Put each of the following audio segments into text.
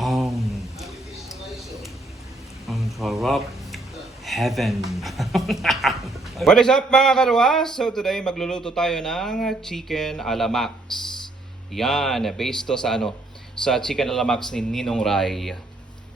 Um, ang sarap. Heaven. What is up mga karuwas? So today magluluto tayo ng chicken alamax. Yan, based to sa ano, sa chicken alamax ni Ninong Rai.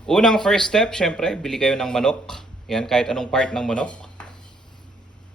Unang first step, syempre, bili kayo ng manok. Yan, kahit anong part ng manok.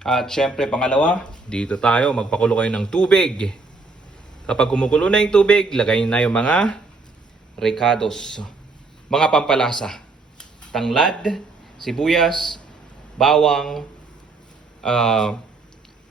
At syempre, pangalawa, dito tayo, magpakulo kayo ng tubig. Kapag kumukulo na yung tubig, lagay na yung mga ricados. Mga pampalasa. Tanglad, sibuyas, bawang, ah,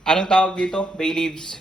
anong tawag dito? Bay leaves,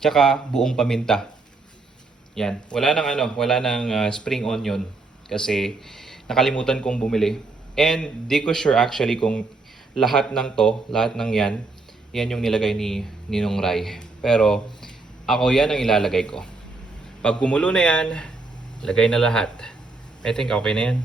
tsaka buong paminta. Yan. Wala nang ano, wala nang ah, spring onion kasi nakalimutan kong bumili. And di ko sure actually kung lahat ng to, lahat ng yan, yan yung nilagay ni Ninong Rai. Pero ako yan ang ilalagay ko. Pag kumulo na yan, lagay na lahat. I think okay na yan.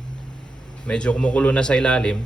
Medyo kumukulo na sa ilalim.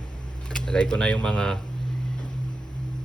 Lagay ko na yung mga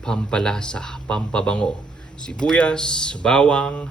pampalasa, pampabango. Sibuyas, bawang.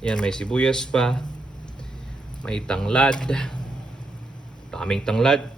Yan, may sibuyas pa. May tanglad. Daming tanglad.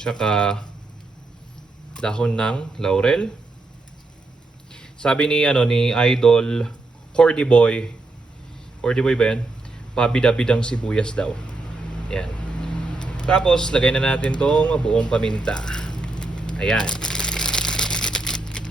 Tsaka dahon ng laurel. Sabi ni ano ni Idol Cordy Boy. Cordy Boy ba yan? Pabida-bidang sibuyas daw. Yan. Tapos, lagay na natin tong buong paminta. Ayan.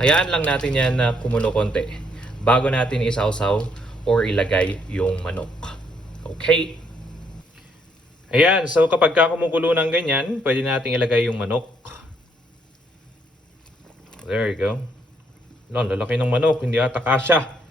Hayaan lang natin yan na kumulo konti bago natin isawsaw or ilagay yung manok. Okay? Ayan, so kapag ka kumukulo ng ganyan, pwede natin ilagay yung manok. There you go. No, lalaki ng manok, hindi ata kasya.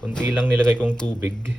Kunti lang nilagay kong tubig.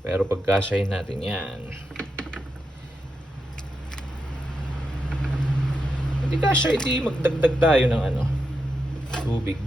Pero pagkasyahin natin yan. Hindi kasya, hindi magdagdag tayo ng ano, tubig.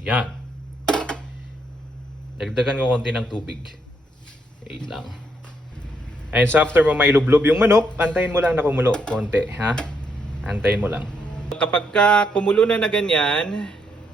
Yan. Dagdagan ko konti ng tubig. Wait lang. And so after mo mailublob yung manok, antayin mo lang na kumulo konti, ha? Antayin mo lang. Kapag ka kumulo na na ganyan,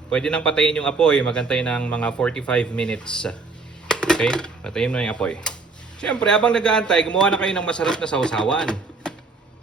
pwede nang patayin yung apoy. Magantay ng mga 45 minutes. Okay? Patayin mo na yung apoy. Siyempre, habang nag-aantay, gumawa na kayo ng masarap na sausawan.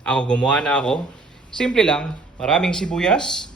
Ako gumawa na ako. Simple lang. Maraming sibuyas.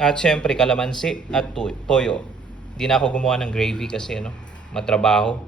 At siyempre, kalamansi at to- toyo. Hindi na ako gumawa ng gravy kasi ano, matrabaho.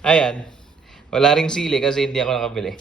Ayan. Wala ring sili kasi hindi ako nakabili.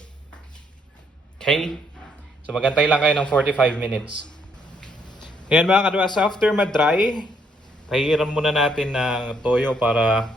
Okay? So magantay lang kayo ng 45 minutes. Ayan mga kadwas, after ma-dry, pahiram muna natin ng toyo para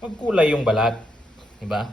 magkulay yung balat. Diba?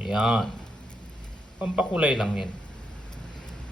Ayan. Pampakulay lang yan.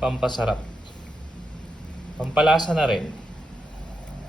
Pampasarap. Pampalasa na rin.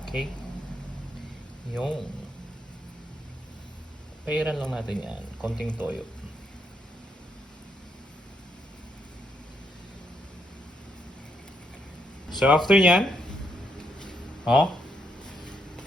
Okay? Yung. Pahiran lang natin yan. Konting toyo. So after nyan, oh,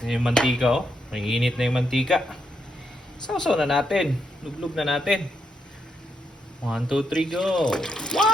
yun yung mantika oh. May init na yung mantika. Sausaw na natin. Luglug na natin. 1, 2, 3, go! Wow!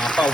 Mapaw.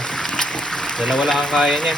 Dalawa lang ang kaya niya.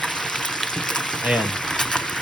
Ayan.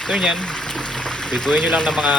Ito yan. Bituin nyo lang ng mga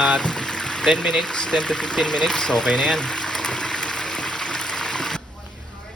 10 minutes, 10 to 15 minutes, okay na yan.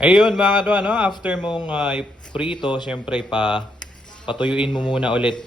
Ayun mga kadwa, no? after mong uh, prito, syempre pa patuyuin mo muna ulit.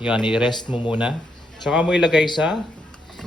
Yan, i-rest mo muna. Tsaka mo ilagay sa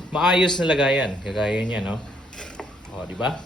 maayos na lagayan. Kagaya niya, no? O, di ba?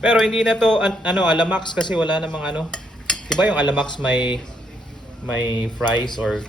Pero hindi na to an- ano, alamax kasi wala namang ano. 'Di ba yung alamax may may fries or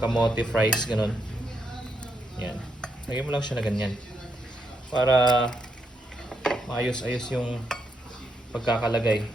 kamote fries ganun. Yan. Lagyan mo lang siya na ganyan. Para maayos-ayos yung pagkakalagay.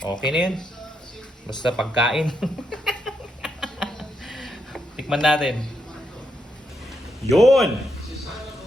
Okay na yan. Basta pagkain. Tikman natin. Yun!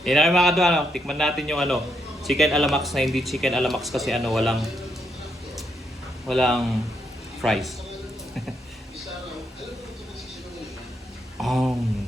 Yan na mga kadwa, no? Tikman natin yung ano, chicken alamax na hindi chicken alamax kasi ano, walang walang fries. um,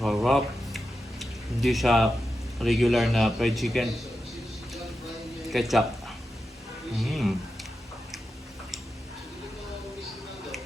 Sarap. Hindi siya regular na fried chicken. Ketchup. Mm.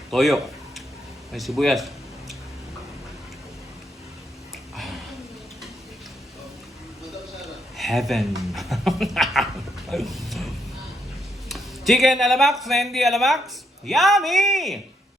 Toyo. May sibuyas. Heaven. Chicken alamax hindi alamax. Yummy!